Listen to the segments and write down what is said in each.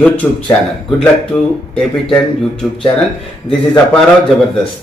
YouTube channel good luck to AP ten YouTube channel this is Aparao Jabardasth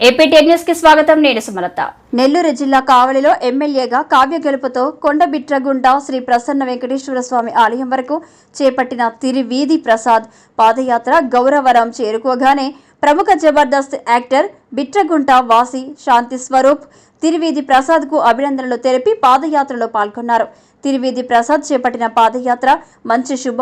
AP ten న్యూస్కి స్వాగతం. నేను సుమలత. నెల్లూరు జిల్లా కావలిలో ఎమ్మెల్యేగా కావ్య గెలుపుతో కొండబిట్రగుంట శ్రీ ప్రసన్న వెంకటేశ్వర స్వామి ఆలయం వరకు చేపట్టిన తిరువీధి ప్రసాద్ పాదయాత్ర గౌరవరం చేరుకోగానే ప్రముఖ జబర్దస్త్ యాక్టర్ బిట్రగుంట వాసి శాంతి స్వరూప్ తిరువీధి ప్రసాద్కు అభినందనలు తెలిపి పాదయాత్రలో పాల్గొన్నారు. తిరువీధి ప్రసాద్ చేపట్టిన పాదయాత్ర మంచి శుభ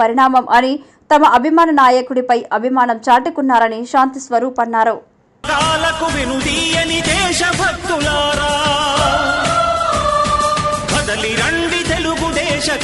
పరిణామం అని తమ అభిమాన నాయకుడిపై అభిమానం చాటుకున్నారని శాంతి స్వరూప్ అన్నారు.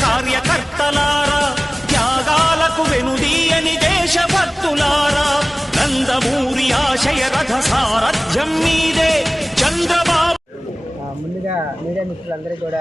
కార్యకర్తలారా త్యాగాలకు వెనుదీయని దేశభక్తులారా నందమూ ఆశయ రథ సారథ్యం మీదే. చంద్రబాబు ముందుగా మీడియా మిత్రులందరికీ కూడా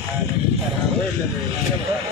కావాలి నమస్కారం.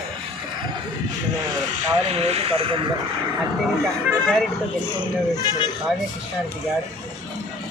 మన కావలి నియోజకవర్గంలో అత్యధిక మెజారిటీతో గెలుపొందిన వ్యక్తి కావ్య కృష్ణారెడ్డి గారు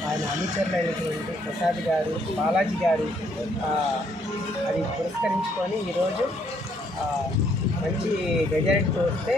ఆయన అనుచరులైనటువంటి ప్రసాద్ గారు బాలాజీ గారు అది పురస్కరించుకొని ఈరోజు మంచి మెజారిటీతో వస్తే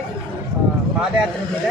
పాదయాత్ర మీద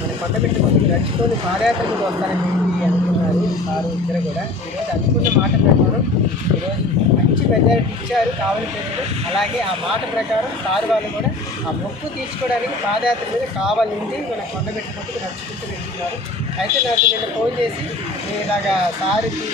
మన కొండబెట్టుకొని నడుచుకొని పాదయాత్ర మీద వస్తారని అనుకున్నారు వారు ఇద్దరు కూడా. ఈరోజు అనుకున్న మాట ప్రకారం ఈరోజు మంచి మెజారిటీ ఇచ్చారు కావలి ప్రజలు. అలాగే ఆ మాట ప్రకారం సార్ వాళ్ళు కూడా ఆ మొక్కు తీర్చుకోవడానికి పాదయాత్ర మీద కావాలి నుండి మన కొండబెట్టుకుంటూ నడుచుకుంటూ వెళ్తున్నారు. అయితే నాకు నిన్న ఫోన్ చేసి నేను ఇలాగా సారికి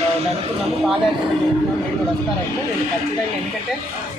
ఆ, అనుకున్నాము పాదయాత్ర మీద వెళ్తున్నాము నేను కూడా వస్తారంటే నేను ఖచ్చితంగా ఎందుకంటే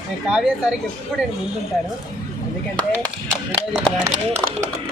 నేను కావ్య సార్కి ఎప్పుడు నేను ముందుంటాను. ఎందుకంటే ఈరోజు గారు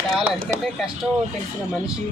చాలా ఎందుకంటే కష్టం తెలిసిన మనిషి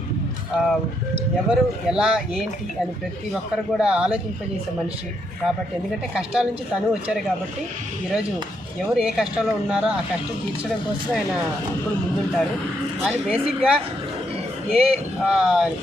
ఎవరు ఎలా ఏంటి అని ప్రతి ఒక్కరు కూడా ఆలోచింపజేసే మనిషి కాబట్టి ఎందుకంటే కష్టాల నుంచి తను వచ్చారు కాబట్టి ఈరోజు ఎవరు ఏ కష్టంలో ఉన్నారో ఆ కష్టం తీర్చడం కోసం ఆయన అప్పుడు ముందుంటారు ఆయన బేసిక్గా ఏ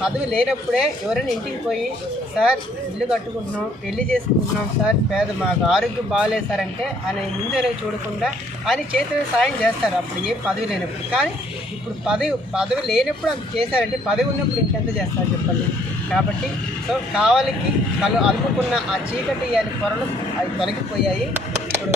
పదవి లేనప్పుడే ఎవరైనా ఇంటికి పోయి సార్ ఇల్లు కట్టుకుంటున్నాం పెళ్ళి చేసుకుంటున్నాం సార్ పేద మాకు ఆరోగ్యం బాగాలేదు సార్ అంటే ఆయన ముందరే చూడకుండా ఆయన చేతులు సాయం చేస్తారు. అప్పుడు ఏ పదవి లేనప్పుడు. కానీ ఇప్పుడు పదవి పదవి లేనప్పుడు అంత చేశారంటే పదవి ఉన్నప్పుడు ఇంకెంత చేస్తారు చెప్పండి. కాబట్టి సో కావాలికి కలు అనుకున్న ఆ చీకటి అని పొరలు అవి తొలగిపోయాయి. ఇప్పుడు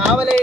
కావలి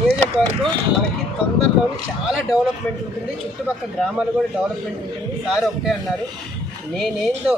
నియోజకవర్గం మనకి తొందరలోనే చాలా డెవలప్మెంట్ ఉంటుంది. చుట్టుపక్కల గ్రామాలు కూడా డెవలప్మెంట్ ఉంటుంది. సార్ ఒకటే అన్నారు. నేనేందో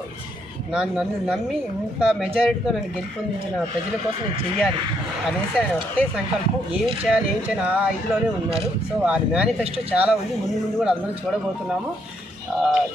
నా నన్ను నమ్మి ఇంత మెజారిటీతో నన్ను గెలుపొందించిన ప్రజల కోసం నేను చేయాలి అనేసి ఆయన ఒకటే సంకల్పం. ఏమి చేయాలి ఏమి చేయాలి ఆ ఇదిలోనే ఉన్నారు. సో ఆయన మేనిఫెస్టో చాలా ఉంది. ముందు ముందు కూడా అందరం చూడబోతున్నాము.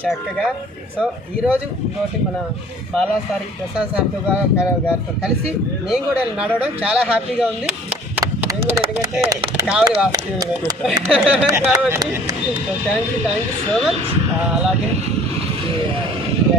చక్కగా. సో ఈరోజు ఇంకోటి మన బాలాసారి ప్రసాద్ సార్తో గారితో కలిసి నేను కూడా నడవడం చాలా హ్యాపీగా ఉంది. కావాలి వాస్తు కాబట్టి thank you thank you so much అలాగే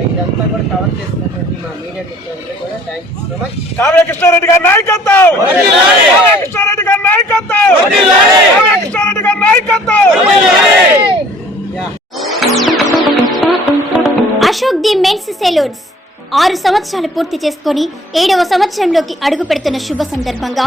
ఇదంతా కూడా కవర్ చేసినటువంటి మా మీడియా మిత్రులందరూ కూడా thank you so much Kavya Krishna Reddy గారి నాయకత్వం! కృష్ణారెడ్డి గారి నాయకత్వం! కావ్య కృష్ణారెడ్డి గారి నాయకత్వం! Yeah. Ashok the men's salons. ఆరు సంవత్సరాలు పూర్తి చేసుకొని ఏడవ సంవత్సరంలోకి అడుగు పెడుతున్న శుభ సందర్భంగా